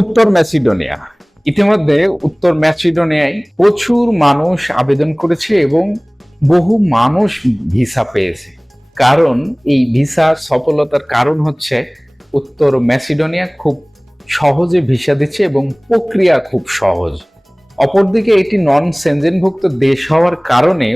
উত্তর ম্যাসিডোনিয়া। ইতিমধ্যে উত্তর ম্যাসিডোনিয়ায় প্রচুর মানুষ আবেদন করেছে এবং বহু মানুষ ভিসা পেয়েছে। কারণ এই ভিসা সফলতার কারণ হচ্ছে উত্তর ম্যাসিডোনিয়া খুব সহজে ভিসা দিচ্ছে এবং প্রক্রিয়া খুব সহজ। অপরদিকে এটি নন সেনজেনভুক্ত দেশ হওয়ার কারণে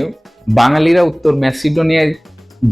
বাঙালিরা উত্তর ম্যাসিডোনিয়ায়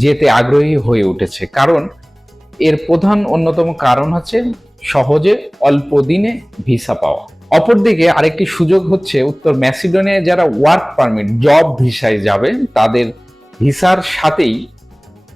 যেতে আগ্রহী হয়ে উঠেছে। কারণ এর প্রধান অন্যতম কারণ হচ্ছে সহজে অল্প দিনে ভিসা পাওয়া। অপরদিকে আরেকটি সুযোগ হচ্ছে, উত্তর ম্যাসিডোনিয়ায় যারা ওয়ার্ক পারমিট, জব ভিসায় যাবে তাদের ভিসার সাথেই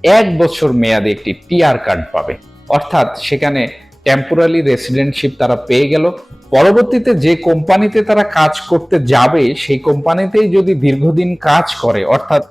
এক বছর মেয়াদে একটি টিআর কার্ড পাবে। অর্থাৎ সেখানে টেম্পোরারি রেসিডেন্টশিপ তারা পেয়ে গেল। পরবর্তীতে যে কোম্পানিতে তারা কাজ করতে যাবে, সেই কোম্পানিতেই যদি দীর্ঘদিন কাজ করে, অর্থাৎ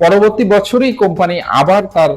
পরবর্তী বছরেই কোম্পানি আবার তার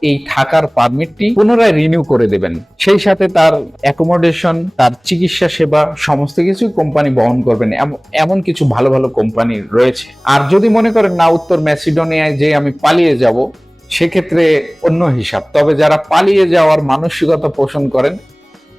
এই থাকার পারমিটটি পুনরায় রিনিউ করে দেবেন। সেই সাথে তার অ্যাকোমোডেশন তার চিকিৎসা সেবা, সমস্ত কিছু কোম্পানি বহন করবেন। এমন কিছু ভালো ভালো কোম্পানি রয়েছে। আর যদি মনে করেন, না, উত্তর ম্যাসিডোনিয়ায় যে আমি পালিয়ে যাব, সেক্ষেত্রে অন্য হিসাব। তবে যারা পালিয়ে যাওয়ার মানসিকতা পোষণ করেন,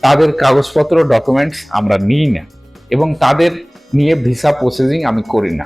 তাদের কাগজপত্র ডকুমেন্টস আমরা নিই না এবং তাদের নিয়ে ভিসা প্রসেসিং আমি করি না।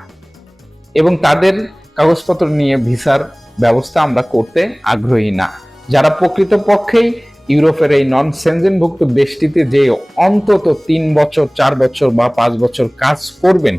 এবং তাদের কাগজপত্র নিয়ে ভিসার ব্যবস্থা আমরা করতে আগ্রহী না। যারা প্রকৃতপক্ষেই ইউরোপের এই নন সেনজেনভুক্ত দেশটিতে যে অন্তত তিন বছর, চার বছর বা পাঁচ বছর কাজ করবেন,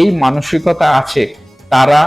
এই মানসিকতা আছে, তারা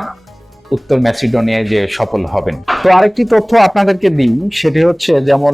উত্তর ম্যাসিডোনিয়ায় যে সফল হবেন। তো আরেকটি তথ্য আপনাদেরকে দিই, সেটি হচ্ছে যেমন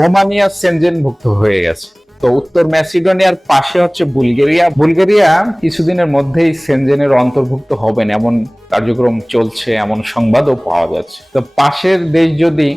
রোমানিয়া সেনজেনভুক্ত হয়ে গেছে। তো উত্তর ম্যাসিডোনিয়ার পাশে হচ্ছে বুলগেরিয়া। বুলগেরিয়া কিছুদিনের মধ্যেই সেনজেনের অন্তর্ভুক্ত হবেন, এমন কার্যক্রম চলছে, এমন সংবাদও পাওয়া যাচ্ছে। তো পাশের দেশ যদি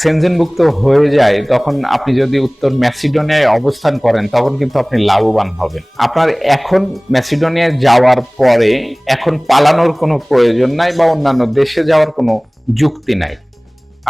সেনজেনভুক্ত হয়ে যায়, তখন আপনি যদি উত্তর ম্যাসিডোনিয়ায় অবস্থান করেন, তখন কিন্তু আপনি লাভবান হবেন। আপনার এখন ম্যাসিডোনিয়ায় যাওয়ার পরে এখন পালানোর কোনো প্রয়োজন নাই বা অন্যান্য দেশে যাওয়ার কোনো যুক্তি নাই।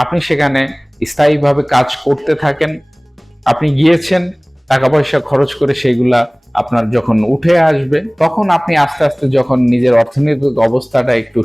আপনি সেখানে স্থায়ীভাবে কাজ করতে থাকেন, আপনি গিয়েছেন টাকা পয়সা খরচ করে সেইগুলা আপনার যখন উঠে আসবে, তখন আপনি আস্তে আস্তে যখন নিজের অর্থনৈতিক অবস্থাটা একটু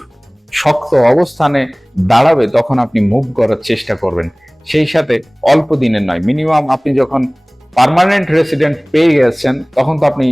শক্ত অবস্থানে দাঁড়াবে, তখন আপনি মুভ করার চেষ্টা করবেন। সেই সাথে অল্প দিনের নয় মিনিমাম আপনি যখন পার্মানেন্ট রেসিডেন্ট পেয়ে গেছেন, তখন তো আপনি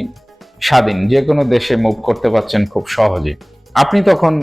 স্বাধীন যে কোনো দেশে মুভ করতে পারছেন খুব সহজে। আপনি তখন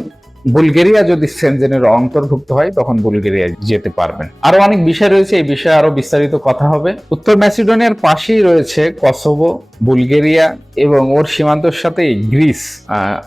বুলগেরিয়া যদি সেনজেনের অন্তর্ভুক্ত হয়, তখন বুলগেরিয়া যেতে পারবেন। আরও অনেক বিষয় রয়েছে, এই বিষয়ে আরও বিস্তারিত কথা হবে। উত্তর ম্যাসিডোনিয়ার পাশেই রয়েছে কসোভো, বুলগেরিয়া এবং ওর সীমান্তর সাথে গ্রিস।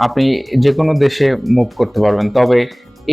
আপনি যে কোনো দেশে মুভ করতে পারবেন, তবে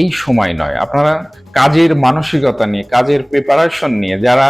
এই সময় নয়। আপনারা কাজের মানসিকতা নিয়ে, কাজের প্রিপারেশন নিয়ে, যারা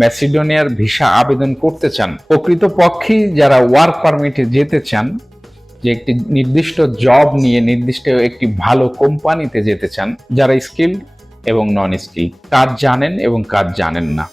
ম্যাসিডোনিয়ার ভিসা আবেদন করতে চান, প্রকৃতপক্ষেই যারা ওয়ার্ক পারমিটে যেতে চান যে একটি নির্দিষ্ট জব নিয়ে নির্দিষ্ট একটি ভালো কোম্পানিতে যেতে চান, যারা স্কিল এবং নন স্কিল কাজ জানেন এবং কাজ জানেন না।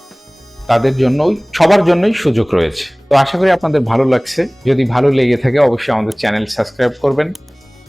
তাদের জন্যই, সবার জন্যই সুযোগ রয়েছে। তো আশা করি আপনাদের ভালো লাগছে। যদি ভালো লেগে থাকে, অবশ্যই আমাদের চ্যানেল সাবস্ক্রাইব করবেন,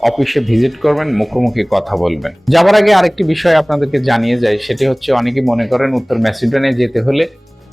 অফিসে ভিজিট করবেন, মুখোমুখি কথা বলবেন। যাবার আগে আরেকটি বিষয় আপনাদেরকে জানিয়ে যাই, সেটি হচ্ছে অনেকে মনে করেন উত্তর ম্যাসিডোনিয়া যেতে হলে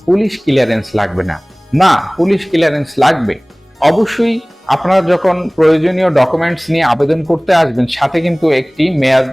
পুলিশ ক্লিয়ারেন্স লাগবে না। না, পুলিশ ক্লিয়ারেন্স লাগবে। অবশ্যই আপনারা যখন প্রয়োজনীয় ডকুমেন্টস নিয়ে আবেদন করতে আসবেন, সাথে কিন্তু একটি মেয়াদ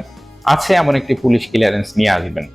আছে, এমন একটি পুলিশ ক্লিয়ারেন্স নিয়ে আসবেন।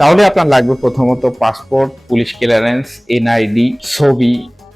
তাহলে আপনার লাগবে প্রথমত পাসপোর্ট পুলিশ ক্লিয়ারেন্স এনআইডি ছবি,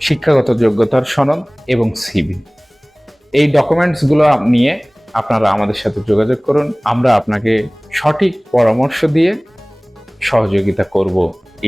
শিক্ষাগত যোগ্যতার সনদ এবং সিবি এই ডকুমেন্টসগুলো নিয়ে আপনারা আমাদের সাথে যোগাযোগ করুন। আমরা আপনাকে সঠিক পরামর্শ দিয়ে সহযোগিতা করব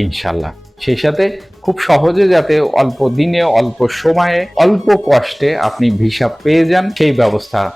ইনশাল্লাহ সেই সাথে খুব সহজে যাতে অল্প দিনে, অল্প সময়ে, অল্প কষ্টে আপনি ভিসা পেয়ে যান, সেই ব্যবস্থা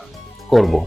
করব।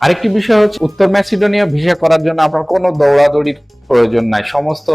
আরেকটি বিষয় হচ্ছে, উত্তর ম্যাসিডোনিয়া ভিসা করার জন্য আপনার কোনো দৌড়াদৌড়ির প্রয়োজন নাই। সমস্ত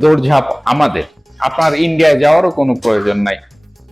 দৌড়ঝাঁপ আমাদের। আপনার ইন্ডিয়ায় যাওয়ারও কোনো প্রয়োজন নাই।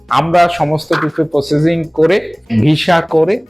আমরা সমস্ত কিছু প্রসেসিং করে, ভিসা করে,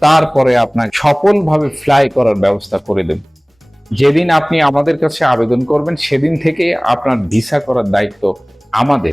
তারপরে আপনার সফলভাবে ফ্লাই করার ব্যবস্থা করে দেব। যেদিন আপনি আমাদের কাছে আবেদন করবেন, সেদিন থেকে আপনার ভিসা করার দায়িত্ব আমাদের।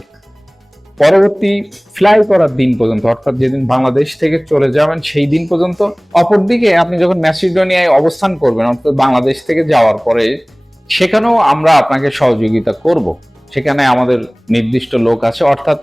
পরবর্তী ফ্লাই করার দিন পর্যন্ত, অর্থাৎ যেদিন বাংলাদেশ থেকে চলে যাবেন, সেই দিন পর্যন্ত অপরদিকে আপনি যখন ম্যাসিডোনিয়ায় অবস্থান করবেন, অর্থাৎ বাংলাদেশ থেকে যাওয়ার পরে, সেখানেও আমরা আপনাকে সহযোগিতা করব। সেখানে আমাদের নির্দিষ্ট লোক আছে, অর্থাৎ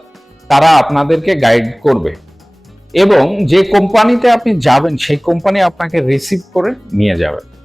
তারা আপনাদেরকে গাইড করবে। এবং যে কোম্পানিতে আপনি যাবেন, সেই কোম্পানি আপনাকে রিসিভ করে নিয়ে যাবে।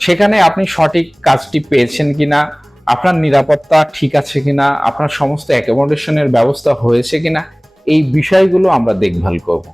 সেখানে আপনি সঠিক কাজটি পেয়েছেন কিনা, আপনার নিরাপত্তা ঠিক আছে কিনা, আপনার সমস্ত অ্যাকোমোডেশনের ব্যবস্থা হয়েছে কিনা, এই বিষয়গুলো আমরা দেখভাল করব।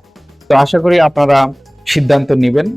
তো আশা করি আপনারা সিদ্ধান্ত নেবেন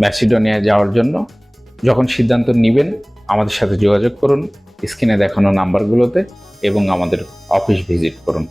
ম্যাসিডোনিয়া যাওয়ার জন্য। যখন সিদ্ধান্ত নেবেন, আমাদের সাথে যোগাযোগ করুন, স্ক্রিনে দেখানো নাম্বারগুলোতে এবং আমাদের অফিস ভিজিট করুন।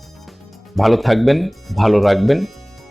ভালো থাকবেন, ভালো রাখবেন।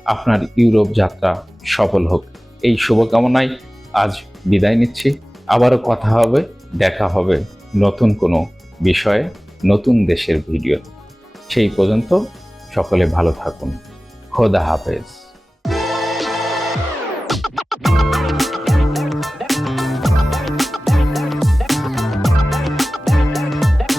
আপনার ইউরোপ যাত্রা সফল হোক। এই শুভকামনায় আজ বিদায় নিচ্ছি। আবারও কথা হবে, দেখা হবে নতুন কোনো বিষয়ে, নতুন দেশের ভিডিও সেই পর্যন্ত সকলে ভালো থাকুন। খোদা হাফেজ।